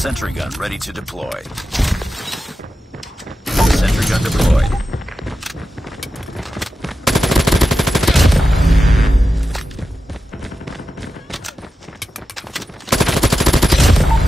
Sentry gun ready to deploy. Sentry gun deployed.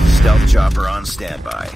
Stealth chopper on standby.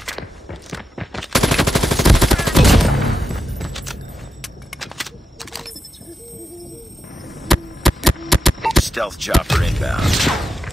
Stealth chopper inbound.